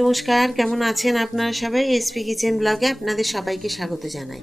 নমস্কার, কেমন আছেন আপনারা সবাই? এসপি কিচেন ব্লগে আপনাদের সবাইকে স্বাগত জানাই।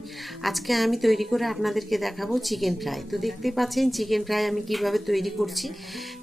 আজকে আমি তৈরি করে আপনাদেরকে দেখাবো চিকেন ফ্রাই তো দেখতে পাচ্ছেন চিকেন ফ্রাই আমি কীভাবে তৈরি করছি।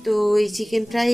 তো এই চিকেন ফ্রাই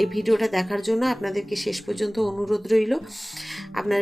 এই ভিডিওটা দেখার জন্য আপনাদেরকে শেষ পর্যন্ত অনুরোধ রইল। আপনার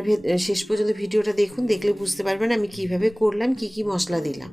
শেষ পর্যন্ত ভিডিওটা দেখুন, দেখলে বুঝতে পারবেন আমি কীভাবে করলাম, কি কি মশলা দিলাম।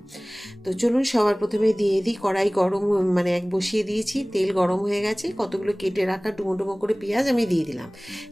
তো চলুন সবার প্রথমে দিয়ে দিই, কড়াই গরম মানে এক বসিয়ে দিয়েছি, তেল গরম হয়ে গেছে, কতগুলো কেটে রাখা ডুমো ডুমো করে পেঁয়াজ আমি দিয়ে দিলাম।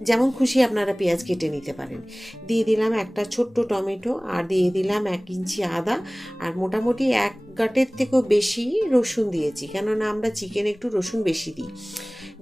যেমন খুশি আপনারা পেঁয়াজ কেটে নিতে পারেন। দিয়ে দিলাম একটা ছোট্ট টমেটো আর দিয়ে দিলাম এক ইঞ্চি আদা আর মোটামুটি এক গাঁটের থেকেও বেশি রসুন দিয়েছি, কেননা আমরা চিকেনে একটু রসুন বেশি দিই।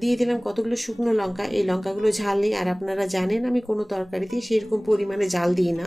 দিয়ে দিলাম কতগুলো শুকনো লঙ্কা, এই লঙ্কাগুলো ঝাল নেই, আর আপনারা জানেন আমি কোনো তরকারিতে সেরকম পরিমাণে ঝাল দিই না।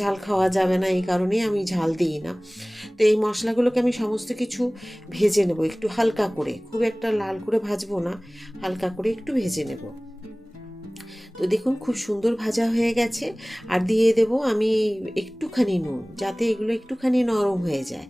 ঝাল খাওয়া যাবে না, এই কারণেই আমি ঝাল দিই না। তো এই মশলাগুলোকে আমি সমস্ত কিছু ভেজে নেব, একটু হালকা করে, খুব একটা লাল করে ভাজবো না, হালকা করে একটু ভেজে নেব। তো দেখুন, খুব সুন্দর ভাজা হয়ে গেছে। আর দিয়ে দেব আমি একটুখানি নুন, যাতে এগুলো একটুখানি নরম হয়ে যায়।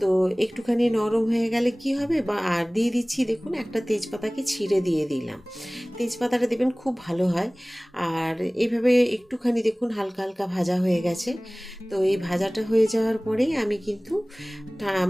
তো একটুখানি নরম হয়ে গেলে কি হবে? বা আর দিয়ে দিচ্ছি, দেখুন, একটা তেজপাতাকে ছিঁড়ে দিয়ে দিলাম। তেজপাতাটা দেবেন, খুব ভালো হয়। আর এইভাবে একটুখানি, দেখুন, হালকা হালকা ভাজা হয়ে গেছে। তো এই ভাজাটা হয়ে যাওয়ার পরেই আমি কিন্তু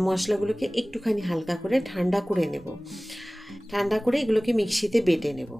মশলাগুলোকে একটুখানি হালকা করে ঠান্ডা করে নেব। ঠান্ডা করে এগুলোকে মিক্সিতে বেটে নেব।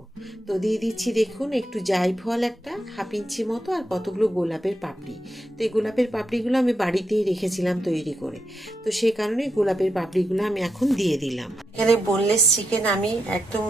তো দিয়ে দিচ্ছি দেখুন, একটু জায়ফল একটা, হাফ ইঞ্চি মতো আর কতগুলো গোলাপের পাপড়ি। তো এই গোলাপের পাপড়িগুলো আমি বাড়িতেই রেখেছিলাম তৈরি করে। তো সেই কারণে গোলাপের পাপড়িগুলো আমি এখন দিয়ে দিলাম। এখানে বোনলেস চিকেন আমি একদম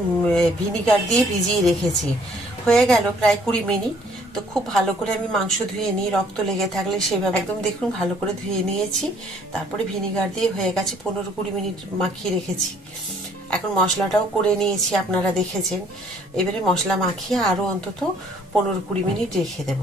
ভিনিগার দিয়ে ভিজিয়ে রেখেছি। হয়ে গেল প্রায় কুড়ি মিনিট। তো খুব ভালো করে আমি মাংস ধুয়ে নিই, রক্ত লেগে থাকলে সেভাবে একদম দেখুন ভালো করে ধুয়ে নিয়েছি। তারপরে ভিনিগার দিয়ে হয়ে গেছে পনেরো কুড়ি মিনিট মাখিয়ে রেখেছি। এখন মশলাটাও করে নিয়েছি, আপনারা দেখেছেন। এবারে মশলা মাখিয়ে আরও অন্তত পনেরো কুড়ি মিনিট রেখে দেব।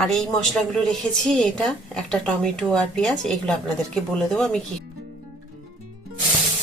আর এই মশলাগুলো রেখেছি, এটা, একটা টমেটো আর পেঁয়াজ, এগুলো আপনাদেরকে বলে দেবো আমি কি।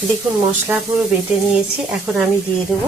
দেখুন, মশলা পুরো বেটে নিয়েছি, এখন আমি দিয়ে দেব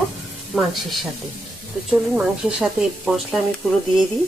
মাংসের সাথে। তো চলুন, মাংসের সাথে মশলা আমি পুরো দিয়ে দিই।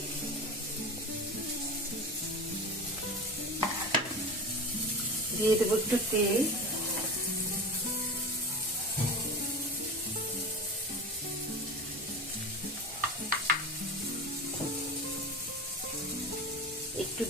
দিয়ে দেবো একটু তেল।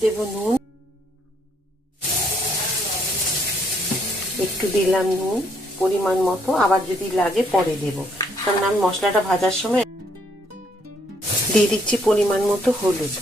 দেব নুন একটু দিলাম নুন, পরিমাণ মতো, আবার যদি লাগে পরে দেব। কারণ আমি মশলাটা ভাজার সময় দিয়ে দিচ্ছি পরিমাণ মতো হলুদ।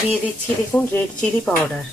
দিয়ে দিচ্ছি দেখুন রেড চিলি পাউডার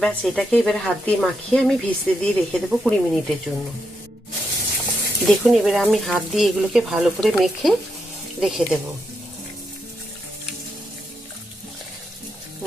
ব্যাস, এটাকে এবার হাত দিয়ে মাখিয়ে আমি ভিজতে দিয়ে রেখে দেবো কুড়ি মিনিটের জন্য। দেখুন, এবারে আমি হাত দিয়ে এগুলোকে ভালো করে মেখে রেখে দেব।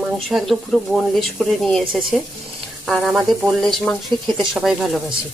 মাংস একদম পুরো বোনলেস করে নিয়ে এসেছে। আর আমাদের বোনলেস মাংসই খেতে সবাই ভালোবাসি।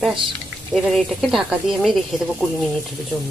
ব্যাস। এবারে এটাকে ঢাকা দিয়ে আমি রেখে দেবো কুড়ি মিনিটের জন্য।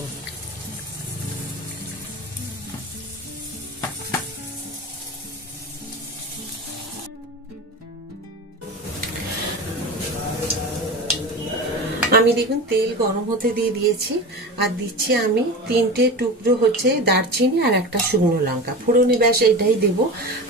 আমি দেখুন তেল গরম হতে দিয়ে দিয়েছি, আর দিচ্ছি আমি তিনটে টুকরো হচ্ছে দারচিনি আর একটা শুকনো লঙ্কা। ফোড়নে ব্যাস এটাই দেবো,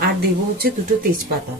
আর দেবো হচ্ছে দুটো তেজপাতা।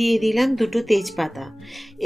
দিয়ে দিলাম দুটো তেজপাতা।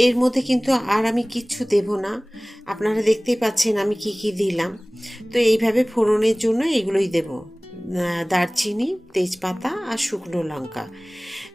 এর মধ্যে কিন্তু আর আমি কিচ্ছু দেব না। আপনারা দেখতেই পাচ্ছেন আমি কি কি দিলাম। তো এইভাবে ফোড়নের জন্য এগুলোই দেব। দারচিনি, তেজপাতা আর শুকনো লঙ্কা।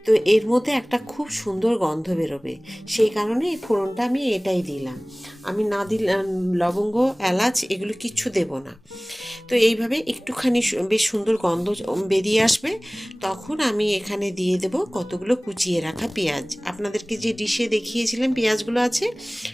তো এর মধ্যে একটা খুব সুন্দর গন্ধ বেরোবে। সেই কারণে এই ফোড়নটা আমি এটাই দিলাম। আমি না দিলাম লবঙ্গ, এলাচ এগুলো কিচ্ছু দেব না। তো এইভাবে একটুখানি বেশ সুন্দর গন্ধ বেরিয়ে আসবে। তখন আমি এখানে দিয়ে দেব কতগুলো কুচিয়ে রাখা পেঁয়াজ। আপনাদেরকে যে ডিশে দেখিয়েছিলাম পেঁয়াজগুলো আছে,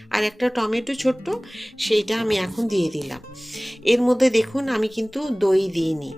আর একটা টমেটো ছোট্ট, সেইটা আমি এখন দিয়ে দিলাম। এর মধ্যে দেখুন আমি কিন্তু দই দিইনি।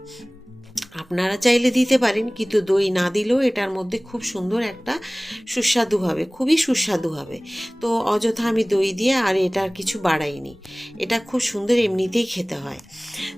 আপনারা চাইলে দিতে পারেন, কিন্তু দই না দিলেও এটার মধ্যে খুব সুন্দর একটা সুস্বাদু হবে, খুবই সুস্বাদু হবে। তো অযথা আমি দই দিয়ে আর এটার কিছু বাড়াইনি। এটা খুব সুন্দর এমনিতেই খেতে হয়।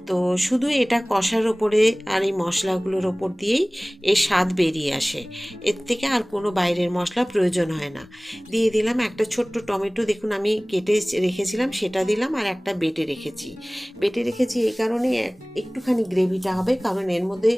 তো শুধু এটা কষার ওপরে আর এই মশলাগুলোর ওপর দিয়েই এর স্বাদ বেরিয়ে আসে। এর থেকে আর কোনো বাইরের মশলা প্রয়োজন হয় না। দিয়ে দিলাম একটা ছোট্ট টমেটো, দেখুন আমি কেটে রেখেছিলাম, সেটা দিলাম আর একটা বেটে রেখেছি। বেটে রেখেছি এই কারণে এক- একটুখানি গ্রেভিটা হবে, কারণ এর মধ্যে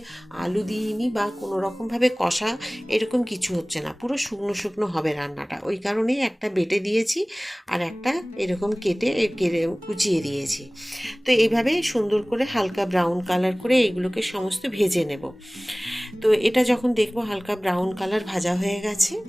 আলু দিইনি বা কোনো রকমভাবে কষা এরকম কিছু হচ্ছে না। পুরো শুকনো শুকনো হবে রান্নাটা। ওই কারণেই একটা বেটে দিয়েছি আর একটা এরকম কেটে কুচিয়ে দিয়েছি। তো এইভাবে সুন্দর করে হালকা ব্রাউন কালার করে এইগুলোকে সমস্ত ভেজে নেব। তো এটা যখন দেখব হালকা ব্রাউন কালার ভাজা হয়ে গেছে,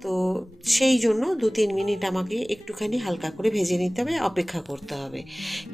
তো সেই জন্য দু তিন মিনিট আমাকে একটুখানি হালকা করে ভেজে নিতে হবে, অপেক্ষা করতে হবে।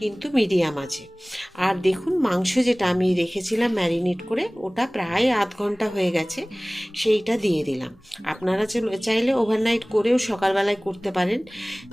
কিন্তু মিডিয়াম আছে। আর দেখুন মাংস যেটা আমি রেখেছিলাম ম্যারিনেট করে, ওটা প্রায় আধ ঘণ্টা হয়ে গেছে, সেইটা দিয়ে দিলাম। আপনারা চাইলে- ওভারনাইট করেও সকালবেলায় করতে পারেন।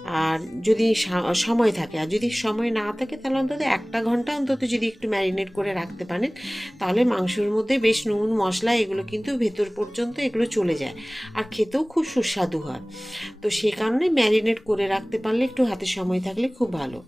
আর যদি সময় থাকে, আর যদি সময় না থাকে তাহলে অন্তত একটা ঘণ্টা অন্তত যদি একটু ম্যারিনেট করে রাখতে পারেন, তাহলে মাংসের মধ্যে বেশ নুন, মশলা এগুলো কিন্তু ভেতর পর্যন্ত এগুলো চলে যায় আর খেতেও খুব সুস্বাদু হয়। তো সে কারণে ম্যারিনেট করে রাখতে পারলে একটু হাতে সময় থাকলে খুব ভালো।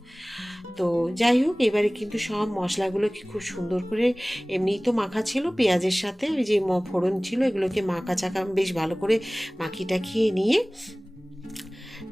তো যাই হোক, এবারে কিন্তু সব মশলাগুলোকে খুব সুন্দর করে এমনিই তো মাখা ছিল, পেঁয়াজের সাথে ওই যে ফোড়ন ছিল, এগুলোকে মাখা চাকা বেশ ভালো করে মাখি টাখিয়ে নিয়ে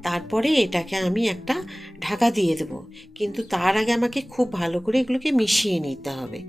তারপরে এটাকে আমি একটা ঢাকা দিয়ে দেব। কিন্তু তার আগে আমাকে খুব ভালো করে এগুলোকে মিশিয়ে নিতে হবে।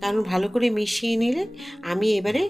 কারণ ভালো করে মিশিয়ে নিলে আমি এবারে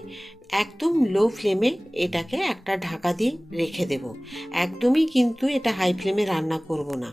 একদম লো ফ্লেমে এটাকে একটা ঢাকা দিয়ে রেখে দেব। একদমই কিন্তু এটা হাই ফ্লেমে রান্না করব না।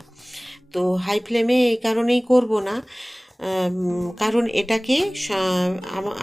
তো হাই ফ্লেমে এই কারণেই করব না। কারণ এটাকে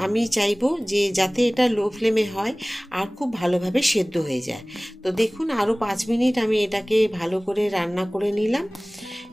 আমি চাইব যে যাতে এটা লো ফ্লেমে হয় আর খুব ভালোভাবে সেদ্ধ হয়ে যায়। তো দেখুন আরও পাঁচ মিনিট আমি এটাকে ভালো করে রান্না করে নিলাম।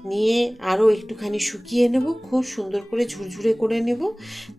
নিয়ে আরও একটুখানি শুকিয়ে নেব, খুব সুন্দর করে ঝুরঝুরে করে নেব।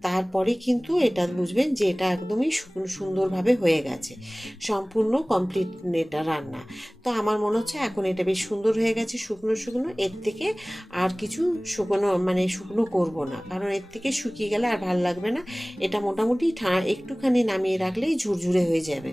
তারপরে কিন্তু এটা বুঝবেন যে এটা একদমই সুন্দরভাবে হয়ে গেছে। সম্পূর্ণ কমপ্লিট এটা রান্না। তো আমার মনে হচ্ছে এখন এটা বেশ সুন্দর হয়ে গেছে, শুকনো শুকনো। এর থেকে আর কিছু শুকনো মানে শুকনো করব না। কারণ এর থেকে শুকিয়ে গেলে আর ভালো লাগবে না। এটা মোটামুটি একটুখানি নামিয়ে রাখলেই ঝুরঝুরে হয়ে যাবে।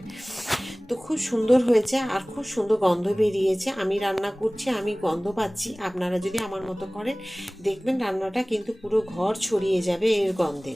তো খুব সুন্দর হয়েছে আর খুব সুন্দর গন্ধ বেরিয়েছে। আমি রান্না করছি, আমি গন্ধ পাচ্ছি। আপনারা যদি আমার মতো করেন, দেখবেন রান্নাটা কিন্তু পুরো ঘর ছড়িয়ে যাবে এর গন্ধে।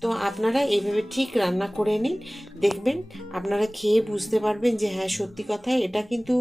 তো আপনারা এইভাবে ঠিক রান্না করে নিন, দেখবেন আপনারা খেয়ে বুঝতে পারবেন যে হ্যাঁ সত্যি কথা, এটা কিন্তু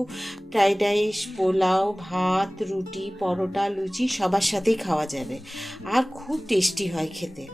ফ্রাইড রাইস, পোলাও, ভাত, রুটি, পরোটা, লুচি সবার সাথেই খাওয়া যাবে আর খুব টেস্টি হয় খেতে।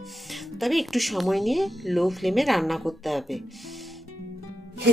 তবে একটু সময় নিয়ে লো ফ্লেমে রান্না করতে হবে।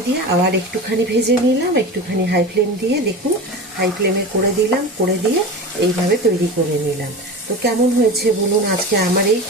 দিয়ে আবার একটুখানি ভেজে নিলাম, একটুখানি হাই ফ্লেম দিয়ে দেখুন হাই ফ্লেমে করে দিলাম, করে দিয়ে এইভাবে তৈরি করে নিলাম। তো কেমন হয়েছে বলুন আজকে আমার এই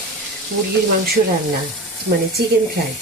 মুরগির মাংস রান্না মানে চিকেন ফ্রাই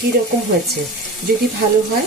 কীরকম হয়েছে? যদি ভালো হয়,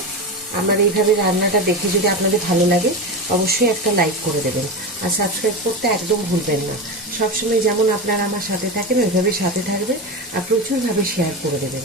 আমার এইভাবে রান্নাটা দেখে যদি আপনাদের ভালো লাগে, অবশ্যই একটা লাইক করে দেবেন। আর সাবস্ক্রাইব করতে একদম ভুলবেন না। সবসময় যেমন আপনারা আমার সাথে থাকেন ওইভাবে সাথে থাকবেন আর প্রচুরভাবে শেয়ার করে দেবেন।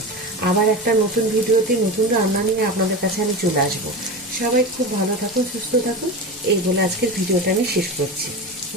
আবার একটা নতুন ভিডিওতে নতুন রান্না নিয়ে আপনাদের কাছে আমি চলে আসব। সবাই খুব ভালো থাকুন সুস্থ থাকুন। এই বলে আজকের ভিডিওটা আমি শেষ করছি।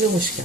নমস্কার।